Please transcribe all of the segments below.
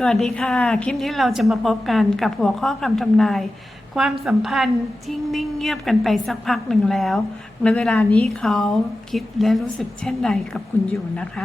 สวัสดีค่ะ คลิปนี้เราจะมาพบกันกับหัวข้อคำทำนาย ความสัมพันธ์ที่นิ่งเงียบกันไปสักพักหนึ่งแล้ว ในเวลานี้เขาคิดและรู้สึกเช่นใดกับคุณอยู่นะคะ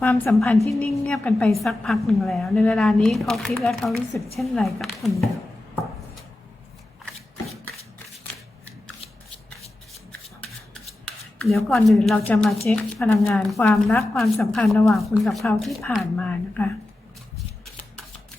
ความสัมพันธ์ที่นิ่งเงียบกันไปสักพักหนึ่งแล้ว ในเวลานี้เขาคิดและเขารู้สึกเช่นไรกับคุณอยู่เดี๋ยวก่อนอื่นเราจะมาเช็คพลังงานความรักความสัมพันธ์ระหว่างคุณกับเขาที่ผ่านมานะคะ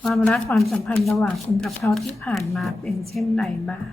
ความรักความสัมพันธ์ระหว่างคุณกับเขาที่ผ่านมาเป็นเช่นไรบ้าง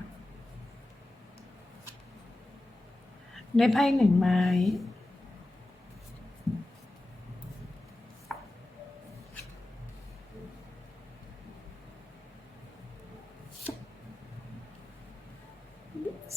ในไพ่หนึ่งไม้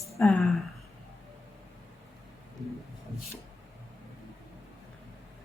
สตาร์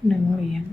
หนึ่งเหรียญ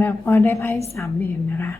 แล้วก็ได้ไพ่สามเหรียญนะคะ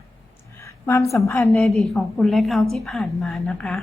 ความสัมพันธ์ในอดีตของคุณและเขาที่ผ่านมานะคะ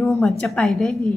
ดูเหมือนจะไปได้ดี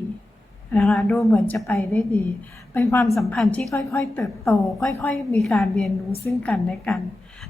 นะคะดูเหมือนจะไปได้ดี เป็นความสัมพันธ์ที่ค่อยๆ เติบโต ค่อยๆ มีการเรียนรู้ซึ่งกันและกัน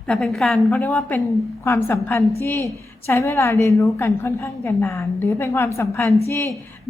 แต่เป็นการเขาเรียกว่าเป็นความสัมพันธ์ที่ใช้เวลาเรียนรู้กันค่อนข้างจะนาน หรือเป็นความสัมพันธ์ที่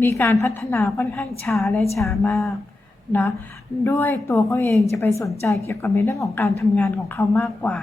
มีการพัฒนาค่อนข้างช้าและช้ามาก นะด้วยตัวเขาเองจะไปสนใจเกี่ยวกับในเรื่องของการทำงานของเขามากกว่า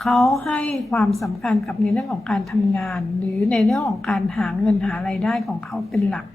เขาให้ความสำคัญกับในเรื่องของการทำงาน หรือในเรื่องของการหาเงินหาไรายได้ของเขาเป็นหลัก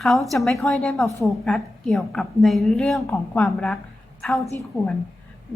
เขาจะไม่ค่อยได้มาโฟกัสเกี่ยวกับในเรื่องของความรักเท่าที่ควร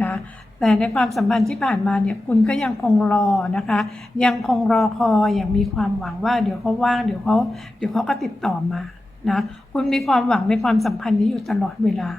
นะแต่ในความสัมพันธ์ที่ผ่านมาเนี่ยคุณก็ยังคงรอนะคะ ยังคงรอคอยอย่างมีความหวังว่าเดี๋ยวเขาว่างเดี๋ยวเขาเดี๋ยวเขาก็ติดต่อมา นะคุณมีความหวังในความสัมพันธ์นี้อยู่ตลอดเวลา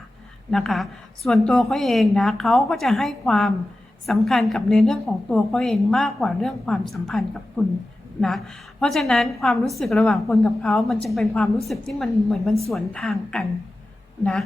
นะคะ ส่วนตัวเขาเองนะเขาก็จะให้ความสำคัญกับในเรื่องของตัวเขาเองมากกว่าเรื่องความสัมพันธ์กับคุณนะเพราะฉะนั้นความรู้สึกระหว่างคนกับเขา มันจึงเป็นความรู้สึกที่มันเหมือนมันสวนทางกันนะ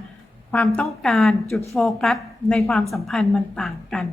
ความต้องการจุดโฟกัสในความสัมพันธ์มันต่างกัน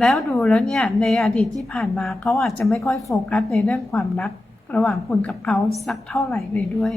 แล้วดูแล้วเนี่ยในอดีตที่ผ่านมาเขาอาจจะไม่ค่อยโฟกัสในเรื่องความรัก ระหว่างคุณกับเขาสักเท่าไหร่เลยด้วย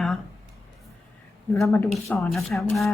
นะเดี๋ยวเรามาดูต่อนะคะว่า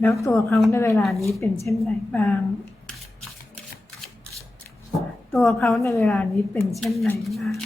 แล้วตัวเขาในเวลานี้เป็นเช่นไรบ้าง ตัวเขาในเวลานี้เป็นเช่นไรบ้าง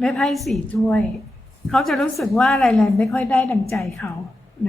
ได้ไพ่สี่ถ้วย เขาจะรู้สึกว่าอะไรๆไม่ค่อยได้ดังใจเขา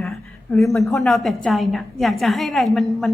นะหรือเหมือนคนเราแต่ใจนะอยากจะให้อะไรมันมัน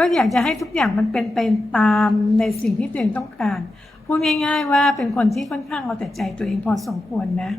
วอยากจะให้ทุกอย่างมันเป็นไปตามในสิ่งที่ตัวเองต้องการ พูดง่าย ๆ ว่าเป็นคนที่ค่อนข้างเอาแต่ใจตัวเองพอสมควรนะ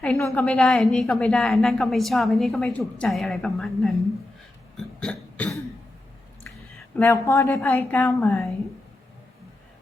ไอ้นู่นก็ไม่ได้อันนี้ก็ไม่ได้อันนั่นก็ไม่ชอบอันนี้ก็ไม่ถูกใจอะไรประมาณนั้น แล้วก็ได้ไพ่ก้าวไม้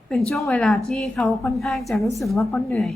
เป็นช่วงเวลาที่เขาค่อนข้างจะรู้สึกว่าเขาเหนื่อย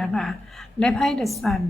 นะคะ ได้ไพ่เดอะซัน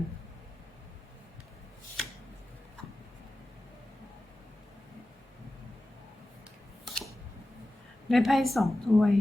ได้ไพ่สองถ้วย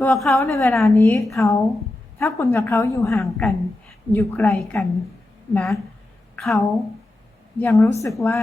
ตัวเขาในเวลานี้เขา ถ้าคุณกับเขาอยู่ห่างกัน อยู่ไกลกันนะ เขายังรู้สึกว่า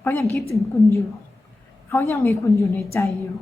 เขายังคิดถึงคุณอยู่ เขายังมีคุณอยู่ในใจอยู่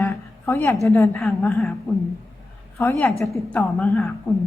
นะ เขาอยากจะเดินทางมาหาคุณ เขาอยากจะติดต่อมาหาคุณ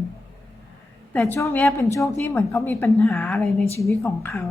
แต่ช่วงนี้เป็นช่วงที่เหมือนเขามีปัญหาอะไรในชีวิตของเขา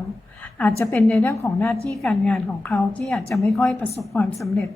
อาจจะเป็นในเรื่องของหน้าที่การงานของเขาที่อาจจะไม่ค่อยประสบความสำเร็จ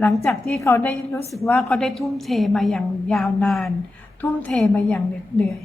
หลังจากที่เขาได้รู้สึกว่าเขาได้ทุ่มเทมาอย่างยาวนาน ทุ่มเทมาอย่างเหน็ดเหนื่อย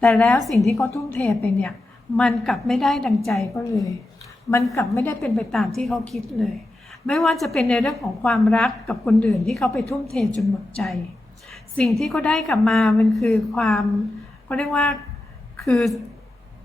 แต่แล้วสิ่งที่เขาทุ่มเทไปเนี่ยมันกลับไม่ได้ดังใจก็เลย มันกลับไม่ได้เป็นไปตามที่เขาคิดเลย ไม่ว่าจะเป็นในเรื่องของความรักกับคนอื่นที่เขาไปทุ่มเทจนหมดใจ สิ่งที่เขาได้กลับมามันคือความ เขาเรียกว่าคือ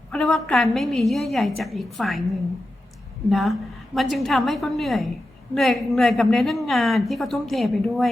เขาเรียกว่าการไม่มีเยื่อใยจากอีกฝ่ายหนึ่งนะมันจึงทำให้เขาเหนื่อยเหนื่อยเหนื่อยกับในเรื่องงานที่เขาทุ่มเทไปด้วย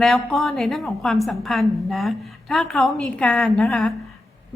แล้วก็ในเรื่องของความสัมพันธ์นะ ถ้าเขามีการนะคะ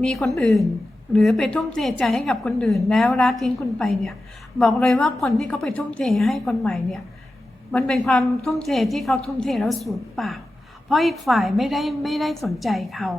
มีคนอื่น หรือไปทุ่มเทใจให้กับคนอื่น แล้วละทิ้งคุณไปเนี่ย บอกเลยว่าคนที่เขาไปทุ่มเทให้คนใหม่เนี่ย มันเป็นความทุ่มเทที่เขาทุ่มเทแล้วสูญเปล่า เพราะอีกฝ่ายไม่ได้ไม่ได้สนใจเขา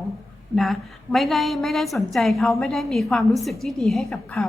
นะไม่ได้ไม่ได้สนใจเขาไม่ได้มีความรู้สึกที่ดีให้กับเขา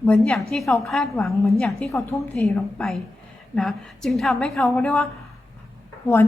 เหมือนอย่างที่เขาคาดหวัง เหมือนอย่างที่เขาทุ่มเทลงไปนะจึงทำให้เขาเรียกว่าหวน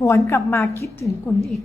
หวนกลับมาคิดถึงคุณอีก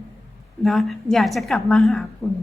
นะอยากจะกลับมาหาคุณ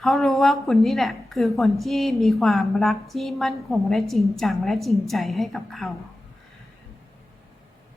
เขารู้ว่าคุณนี่แหละ คือคนที่มีความรักที่มั่นคงและจริงจังและจริงใจให้กับเขา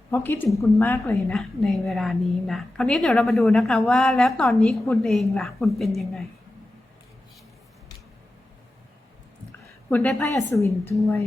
เขาคิดถึงคุณมากเลยนะ ในเวลานี้นะคราวนี้เดี๋ยวเรามาดูนะคะว่า แล้วตอนนี้คุณเองล่ะ คุณเป็นยังไง คุณได้ไพ่อัศวินถ้วย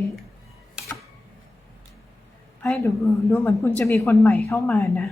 ไพ่ดูดูเหมือนคุณจะมีคนใหม่เข้ามานะ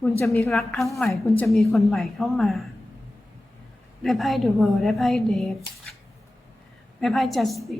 คุณจะมีรักครั้งใหม่ คุณจะมีคนใหม่เข้ามา ได้ไพ่ดูเวอร์ได้ไพ่เดทได้ไพ่จัสติ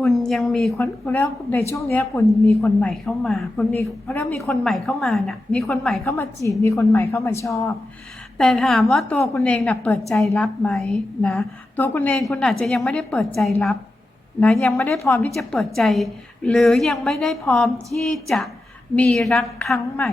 คุณยังมีคนแล้วในช่วงนี้คุณมีคนใหม่เข้ามา คุณมีเพราะแล้วมีคนใหม่เข้ามาน่ะ มีคนใหม่เข้ามาจีบ มีคนใหม่เข้ามาชอบ แต่ถามว่าตัวคุณเองน่ะเปิดใจรับไหมนะตัวคุณเองคุณอาจจะยังไม่ได้เปิดใจรับนะยังไม่ได้พร้อมที่จะเปิดใจ หรือยังไม่ได้พร้อมที่จะมีรักครั้งใหม่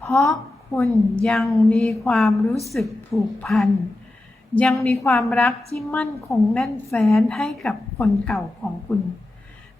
เพราะคุณยังมีความรู้สึกผูกพัน ยังมีความรักที่มั่นคงแน่นแฟ้นให้กับคนเก่าของคุณ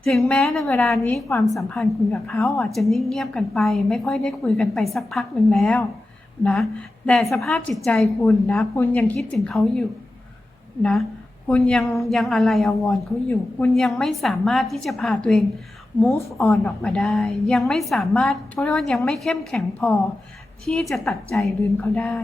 ถึงแม้ในเวลานี้ความสัมพันธ์คุณกับเขาอาจจะนิ่งเงียบกันไป ไม่ค่อยได้คุยกันไปสักพักหนึ่งแล้วนะแต่สภาพจิตใจคุณนะคุณยังคิดถึงเขาอยู่นะคุณยังยังอะไรอาวรเขาอยู่ คุณยังไม่สามารถที่จะพาตัวเอง move on ออกมาได้ ยังไม่สามารถเขาเรียกว่ายังไม่เข้มแข็งพอ ที่จะตัดใจลืมเขาได้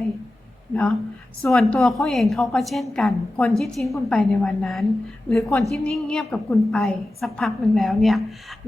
เนาะส่วนตัวเขาเองเขาก็เช่นกัน คนที่ทิ้งคุณไปในวันนั้น หรือคนที่นิ่งเงียบกับคุณไปสักพักหนึ่งแล้วเนี่ย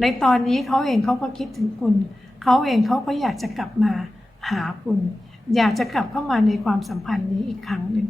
ในตอนนี้เขาเองเขาก็คิดถึงคุณเขาเองเขาก็อยากจะกลับมาหาคุณ อยากจะกลับเข้ามาในความสัมพันธ์นี้อีกครั้งหนึ่ง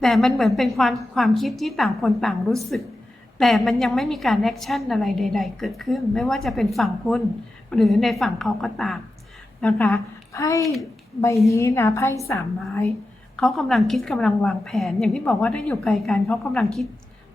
แต่มันเหมือนเป็นความความคิดที่ต่างคนต่างรู้สึก แต่มันยังไม่มีการแอคชั่นอะไรใด ๆ เกิดขึ้น ไม่ว่าจะเป็นฝั่งคุณ หรือในฝั่งเขาก็ตามนะคะไพ่ใบนี้นะไพ่สามไม้ เขากำลังคิดกำลังวางแผน อย่างที่บอกว่าถ้าอยู่ไกลกันเขากำลังคิด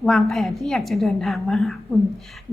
วางแผนที่อยากจะเดินทางมาหาคุณ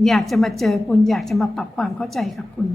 อยากจะมาเจอคุณ อยากจะมาปรับความเข้าใจกับคุณ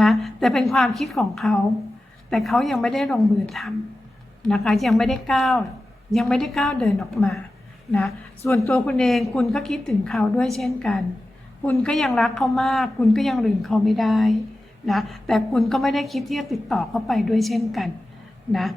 นะแต่เป็นความคิดของเขา แต่เขายังไม่ได้ลงมือทำนะคะยังไม่ได้ก้าวยังไม่ได้ก้าวเดินออกมานะส่วนตัวคุณเองคุณก็คิดถึงเขาด้วยเช่นกัน คุณก็ยังรักเขามาก คุณก็ยังลืมเขาไม่ได้นะแต่คุณก็ไม่ได้คิดที่จะติดต่อเขาไปด้วยเช่นกัน นะ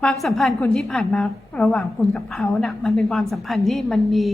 ความสัมพันธ์คุณที่ผ่านมาระหว่างคุณกับเขานะ่ะมันเป็นความสัมพันธ์ที่มันมี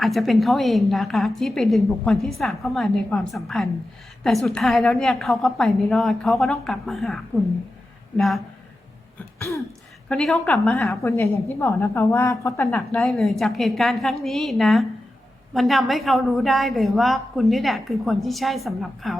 อาจจะเป็นเขาเองนะคะที่ไปดึงบุคคลที่สามเข้ามาในความสัมพันธ์ แต่สุดท้ายแล้วเนี่ยเขาก็ไปไม่รอดเขาก็ต้องกลับมาหาคุณนะคราวนี้เขากลับมาหาคุณเนี่ยอย่างที่บอกนะคะว่าเขาตระหนักได้เลยจากเหตุการณ์ครั้งนี้นะ มันทำให้เขารู้ได้เลยว่า คุณนี่แหละคือคนที่ใช่สำหรับเขา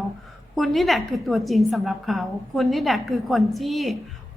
คุณนี่แหละคือตัวจริงสำหรับเขา คุณนี่แหละคือคนที่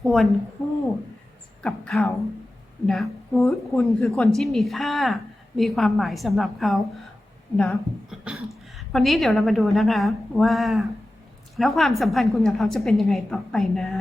ควรคู่กับเขานะคุณคุณคือคนที่มีค่ามีความหมายสำหรับเขานะวันนี้เดี๋ยวเรามาดูนะคะว่า แล้วความสัมพันธ์คุณกับเขาจะเป็นยังไงต่อไปนะ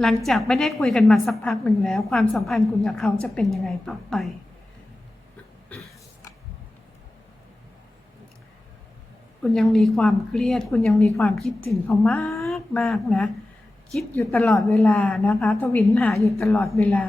หลังจากไม่ได้คุยกันมาสักพักหนึ่งแล้ว ความสัมพันธ์คุณกับเขาจะเป็นยังไงต่อไปคุณยังมีความเครียด คุณยังมีความคิดถึงเขามากมากนะ คิดอยู่ตลอดเวลานะคะทวินหาอยู่ตลอดเวลา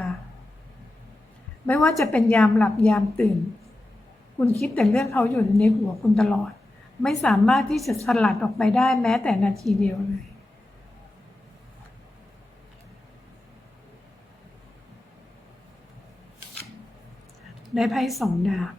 ไม่ว่าจะเป็นยามหลับยามตื่น คุณคิดแต่เรื่องเขาอยู่ในหัวคุณตลอด ไม่สามารถที่จะสลัดออกไปได้แม้แต่นาทีเดียวเลยได้ไพ่สองดาบ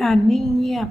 การนิ่งเงียบ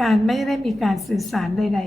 การไม่ได้มีการสื่อสารใด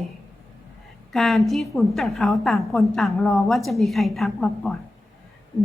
ๆ การที่คุณกับเขาต่างคนต่างรอว่าจะมีใครทักมาก่อน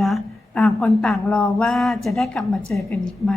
นะต่างคนต่างรอว่าจะได้กลับมาเจอกันอีกไหม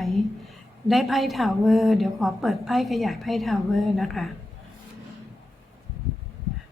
ได้ไพ่ทาวเวอร์ เดี๋ยวขอเปิดไพ่ขยายไพ่ทาวเวอร์นะคะ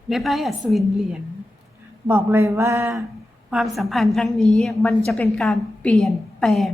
ได้ไพ่อัศวินเหรียญบอกเลยว่าความสัมพันธ์ครั้งนี้มันจะเป็นการเปลี่ยนแปลง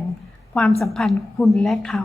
ความสัมพันธ์คุณและเขา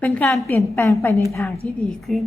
เป็นการเปลี่ยนแปลงไปในทางที่ดีขึ้น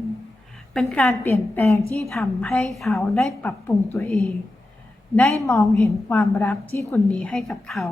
เป็นการเปลี่ยนแปลงที่ทำให้เขาได้ปรับปรุงตัวเอง ได้มองเห็นความรักที่คุณมีให้กับเขา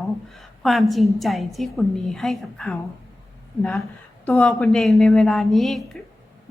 ความจริงใจที่คุณมีให้กับเขานะตัวคุณเองในเวลานี้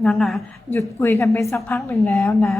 นะคะหยุดคุยกันไปสักพักหนึ่งแล้วนะ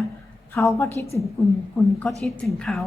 เขาก็คิดถึงคุณ คุณก็คิดถึงเขา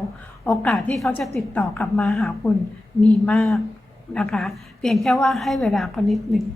โอกาสที่เขาจะติดต่อกลับมาหาคุณมีมากนะคะ เพียงแค่ว่าให้เวลาเขานิดหนึ่ง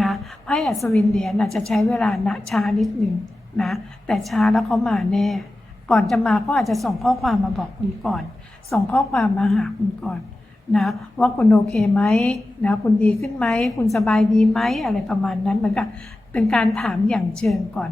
นะไพ่อัศวินเหรียญอาจจะใช้เวลานะช้านิดหนึ่ง นะแต่ช้าแล้วเขามาแน่ ก่อนจะมาเขาอาจจะส่งข้อความมาบอกคุณก่อน ส่งข้อความมาหาคุณก่อนนะว่าคุณโอเคไหมนะคุณดีขึ้นไหม คุณสบายดีไหมอะไรประมาณนั้นเหมือนกับเป็นการถามอย่างเชิงก่อน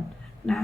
นะ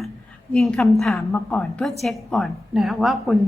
ยิงคำถามมาก่อนเพื่อเช็คก่อนนะว่าคุณ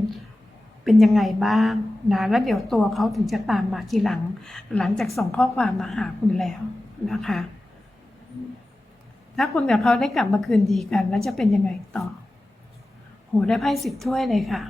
เป็นยังไงบ้างนะแล้วเดี๋ยวตัวเขาถึงจะตามมาทีหลัง หลังจากส่งข้อความมาหาคุณแล้วนะคะ ถ้าคุณกับเขาได้กลับมาคืนดีกัน แล้วจะเป็นยังไงต่อ โหได้ไพ่สิบถ้วยเลยค่ะ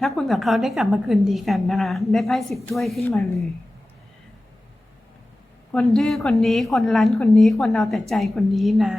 ถ้าคุณกับเขาได้กลับมาคืนดีกันนะคะ ได้ไพ่สิบถ้วยขึ้นมาเลย คนดื้อคนนี้คนรั้นคนนี้คนเอาแต่ใจคนนี้นะ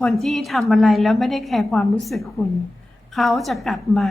คนที่ทำอะไรแล้วไม่ได้แคร์ความรู้สึกคุณ เขาจะกลับมา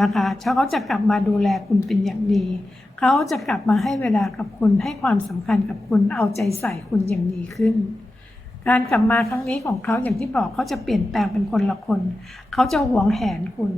นะคะเขาจะกลับมาดูแลคุณเป็นอย่างดี เขาจะกลับมาให้เวลากับคุณให้ความสำคัญกับคุณเอาใจใส่คุณอย่างดีขึ้น การกลับมาครั้งนี้ของเขาอย่างที่บอกเขาจะเปลี่ยนแปลงเป็นคนละคน เขาจะหวงแหนคุณ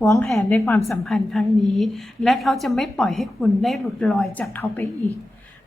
หวงแหนในความสัมพันธ์ครั้งนี้ และเขาจะไม่ปล่อยให้คุณได้หลุดลอยจากเขาไปอีก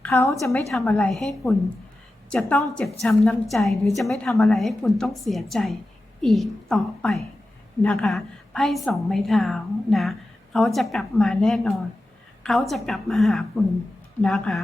เขาจะไม่ทำอะไรให้คุณ จะต้องเจ็บช้ำน้ำใจ หรือจะไม่ทำอะไรให้คุณต้องเสียใจอีกต่อไป นะคะไพ่สองไม้เท้านะเขาจะกลับมาแน่นอน เขาจะกลับมาหาคุณนะคะ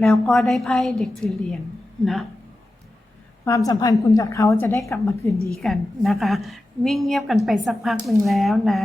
แล้วก็ได้ไพ่เด็กถือเหรียญนะความสัมพันธ์คุณกับเขาจะได้กลับมาคืนดีกันนะคะ นิ่งเงียบกันไปสักพักหนึ่งแล้วนะ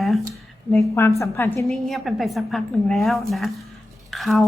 ในความสัมพันธ์ที่นิ่งเงียบกันไปสักพักหนึ่งแล้วนะเขา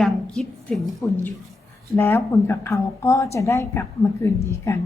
ยังคิดถึงคุณอยู่ แล้วคุณกับเขาก็จะได้กลับมาคืนดีกัน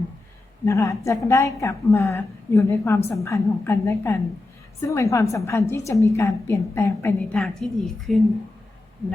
นะคะจะได้กลับมาอยู่ในความสัมพันธ์ของกันและกัน ซึ่งเป็นความสัมพันธ์ที่จะมีการเปลี่ยนแปลงไปในทางที่ดีขึ้น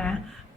นะ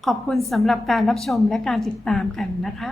ขอบคุณสำหรับการรับชมและการติดตามกันนะคะ